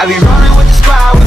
I be running with the squad,